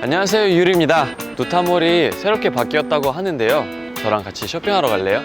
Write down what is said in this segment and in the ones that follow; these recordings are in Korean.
안녕하세요 유리입니다. 두타몰이 새롭게 바뀌었다고 하는데요. 저랑 같이 쇼핑하러 갈래요?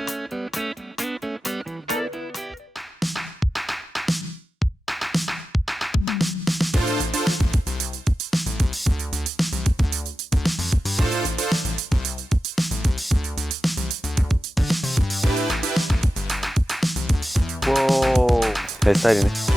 와우 내 스타일이네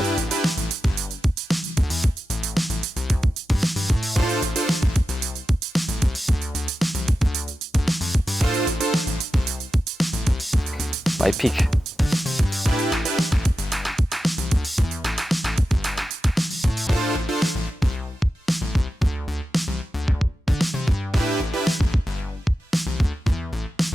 I peak.